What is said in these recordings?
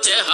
চেহারা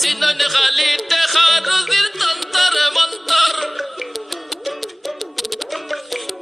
সিনন খালি তেখারুজির তন্তর মন্তর।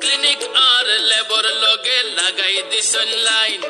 ক্লিনিক আর লেবর লগে লাগাই দিছন লাইন।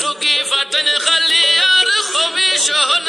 রুগী ফাটেন খালি আর খবি সহন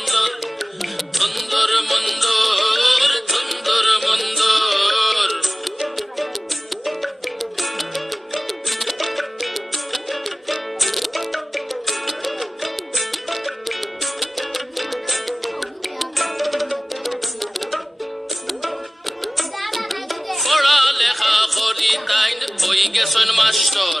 গেছেন মাস্টর।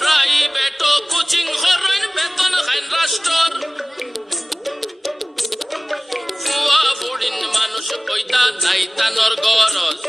প্রাইভেট কোচিং হরইন বেতন খাইন রাষ্ট্র ফুয়া ফুড়িন মানুষ ওইটা নাইতানোর গরজ।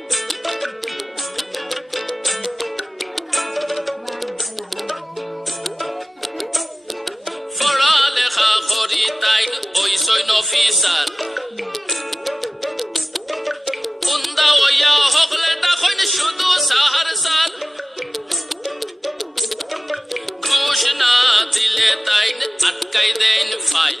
না দিলে তাই আটকাই দেন ফাইল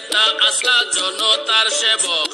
নেতা আসলা জনতার সেবক।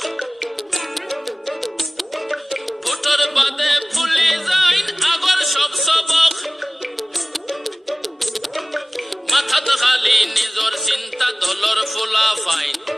ভোটর বাদে ফুলি যাইন আগর সব সবক। মাথাত খালি নিজর চিন্তা দলর ফুলা ফাইন।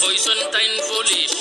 হইসন তাইন পুলিশ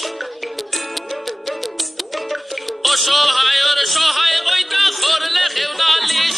অসহায়র সহায় ওইটা করলে কেউ নালিশ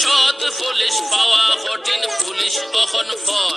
সৎ পুলিশ পাওয়া কঠিন পুলিশ কখন পর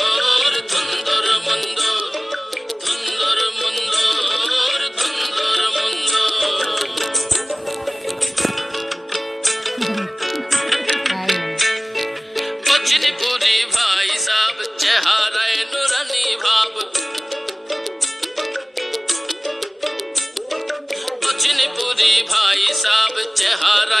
हिसाब चेहरा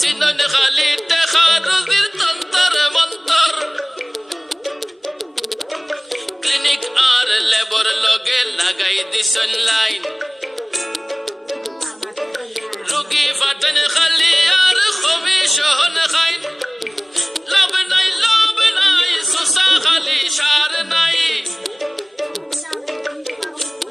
সিলন খালি তেখারুজির তন্তর মন্তর। ক্লিনিক আর লেবর লগে লাগাই দিছন লাইন।